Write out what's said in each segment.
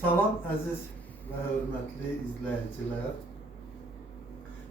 Salam əziz və hörmətli izləyicilər.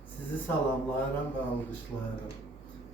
Sizi salamlayıram və alqışlayıram.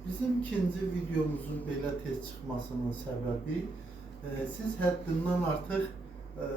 Bizim ikinci videomuzun belə tez çıxmasının səbəbi e, siz həddindən artıq e,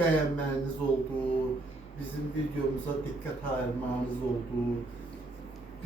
bəyənməyiniz oldu, bizim videomuza diqqət ayırmanız oldu.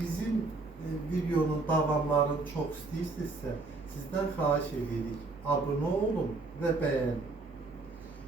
Bizim e, videonun davamlarını çox istəyirsinizsə, sizdən xahiş edirik. Abunə olun və bəyənin.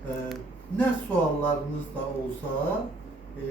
Ee, ne suallarınız da olsa e,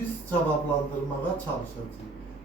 biz cevaplandırmaya çalışacağız.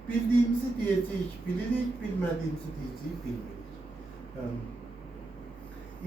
Bildiğimizi diyeceğiz, bilirik, bilmediğimizi diyeceğiz, bilmirik. Ee,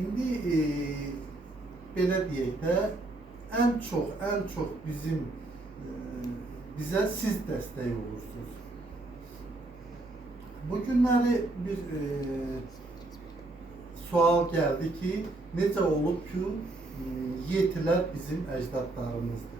indi e, belə deyək də, bizim e, bizə siz dəstək olursunuz. Bu günləri bir e, sual geldi ki, necə olub ki, e, yetilər bizim əcdadlarımızdır.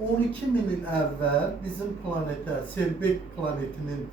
12 min il əvvəl bizim planetə, Selbek planetinin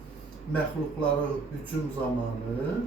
məxluqları hücum zamanı,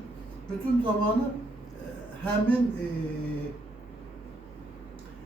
hücum zamanı e, həmin e,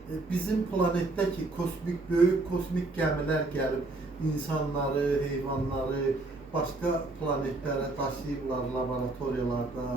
e, bizim planetdəki kosmik böyük kosmik gəmilər gəlib insanları, heyvanları başqa planetlərə daşıyıblar laboratoriyalarda,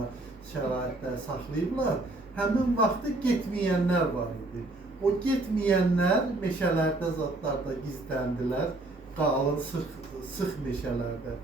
şəraitdə saxlayıblar. Həmin vaxtı getməyənlər var idi. O getməyənlər meşələrdə, zatlarda gizləndilər, qalın sıx sıx meşələrdə.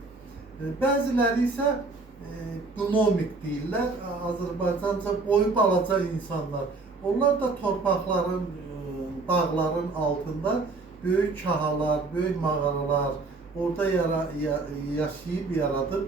E, Bəziləri isə e, gnomik deyirlər, Azərbaycanca boyu balaca insanlar. Onlar da torpaqların, e, dağların altında böyük kahalar, böyük mağaralar, orada yara, ya, yaşayıb yaradıb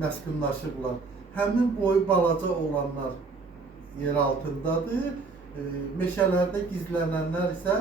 məskunlaşıblar. Həmin boyu balaca olanlar yer altındadır. E, meşələrdə gizlənənlər isə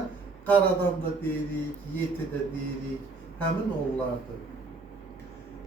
qaradan da deyirik, yeti də deyirik. Həmin onlardır.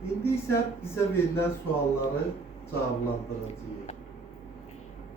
İndi isə bizə verilən sualları cavablandıracağıq.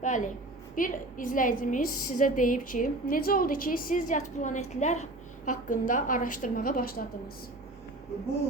Bəli. Bir izləyicimiz sizə deyib ki, necə oldu ki, siz yat planetlər haqqında araşdırmağa başladınız? Bu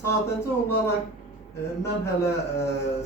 sadəcə olaraq mən hələ e,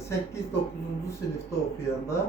8-9-cu sinifdə oxuyanda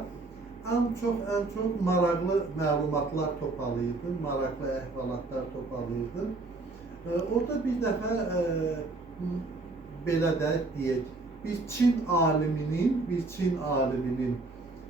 ən çox ən çox maraqlı məlumatlar toparlayırdım, maraqlı əhvalatlar toparlayırdım. E, Orada bir dəfə e, belə də deyək, bir Çin aliminin, bir Çin aliminin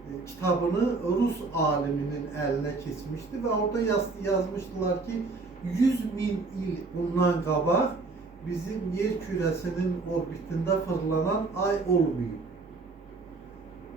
e, kitabını Rus aliminin əlinə keçmişdi və orada yaz, yazmışdılar ki 100 min il bundan qabaq bizim yer kürəsinin orbitində fırlanan ay olmayıb.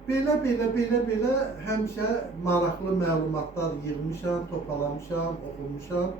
Belə belə belə belə həmişə maraqlı məlumatlar yığmışam, topalamışam, oxumuşam.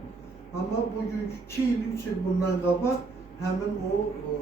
Amma bugünkü 2 il, 3 il bundan qabaq həmin o, o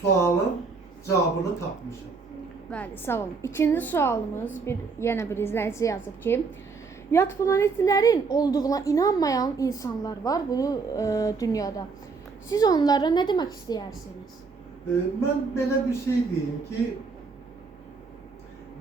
sualın cavabını tapmışam. Bəli, sağ olun. İkinci sualımız bir yenə bir izləyici yazıb ki, yat planetlərin olduğuna inanmayan insanlar var bu e, dünyada. Siz onlara nə demək istəyirsiniz? Ee, Ben belə bir şey diyeyim ki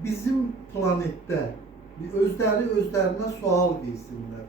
bizim planette bir özləri özlərinə sual versinlər.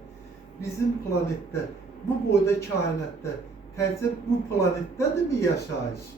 Bizim planetdə bu boyda kainatda təkcə bu planetdədirmi yaşayış?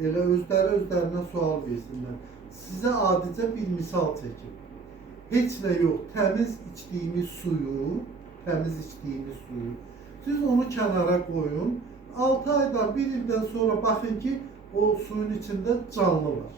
Elə özləri özlərinə sual versinlər. Sizə adicə bir misal çəkim. Heç nə yox, təmiz içdiyiniz suyu, təmiz içdiyiniz suyu siz onu kənara qoyun. 6 aydan, 1 ildən sonra baxın ki, o suyun içində canlı var.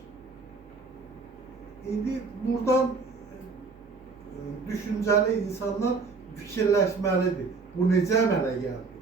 İndi buradan e, düşüncəli insanlar fikirləşməlidir. Bu necə əmələ gəldi?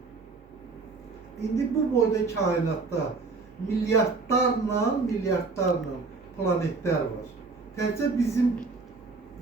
İndi bu boyda kainatda milyardlarla, milyardlarla planetlər var. Təkcə bizim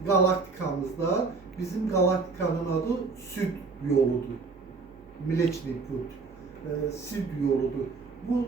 galaktikamızda bizim galaktikanın adı Süd yoludur. Mleçni Kut. E, ee, Süd yoludur. Bu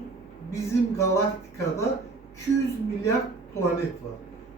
bizim galaktikada 200 milyar planet var.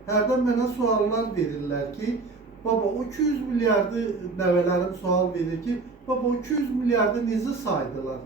Herden bana suallar verirler ki baba o 200 milyardı nəvələrim sual verir ki baba o 200 milyardı necə saydılar?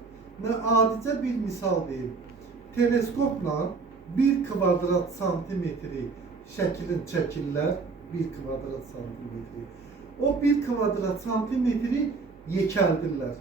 Mən adicə bir misal deyim. Teleskopla 1 kvadrat santimetri şəklin çəkirlər bir kvadrat santimetri. O bir kvadrat santimetri yekəldirlər,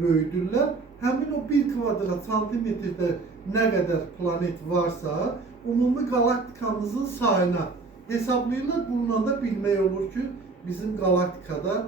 böyüdürlər. Həmin o bir kvadrat santimetrdə nə qədər planet varsa, ümumi galaktikamızın sayına hesablayırlar. Bununla da bilmək olur ki, bizim galaktikada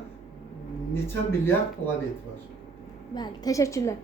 neçə milyard planet var. Bəli, təşəkkürlər.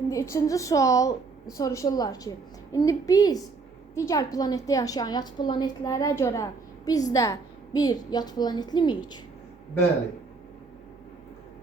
İndi üçüncü sual soruşurlar ki, indi biz digər planetdə yaşayan yad planetlərə görə biz də bir yad planetlimiyik? Bəli.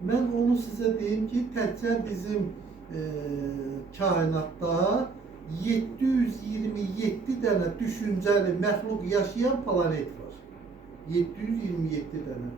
Mən onu sizə deyim ki, təkcə bizim e, kainatda 727 dənə düşüncəli məxluq yaşayan planet var. 727 dənə.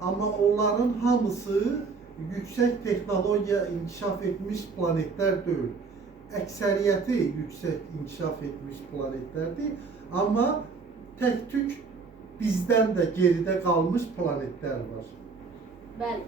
Amma onların hamısı yüksək texnologiya inkişaf etmiş planetlər deyil. Əksəriyyəti yüksək inkişaf etmiş planetlərdir. Amma tək-tük bizdən də geridə qalmış planetlər var. Bəli.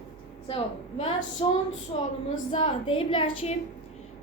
Sağ olun. Və son sualımızda deyiblər ki,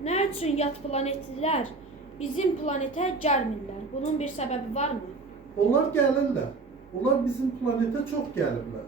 nə üçün yad planetlilər bizim planetə gəlmirlər? Bunun bir səbəbi varmı? Onlar gəlirlər. Onlar bizim planetə çox gəliblər.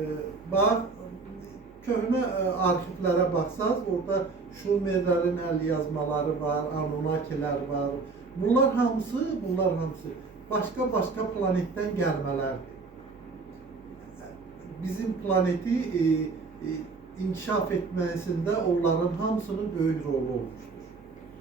Ee, bax, köhnə arxivlərə baxsaz, orada Şumerlərin əl yazmaları var, Anunnakilər var. Bunlar hamısı, bunlar hamısı başqa-başqa planetdən gəlmələrdir. Bizim planeti e, e, inkişaf etməsində onların hamısının böyük rolu olmuşdur.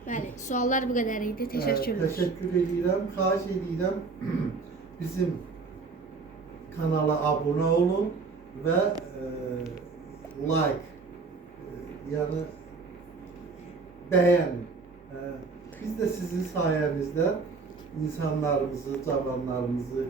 Bəli, suallar bu qədər idi. Təşəkkürlər. Ee, Təşəkkür edirəm. Xahiş edirəm bizim kanala abunə olun və e, like, e, yəni bəyənin. E, biz də sizin sayənizdə insanlarımızı, cavanlarımızı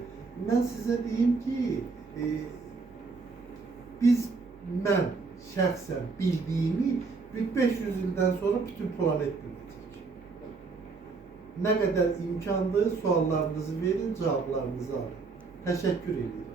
mən sizə deyim ki, e, biz mən şəxsən bildiyimi bir 500 ildən sonra bütün planet biləcək. Nə qədər imkandır, suallarınızı verin, cavablarınızı alın. Təşəkkür edirəm.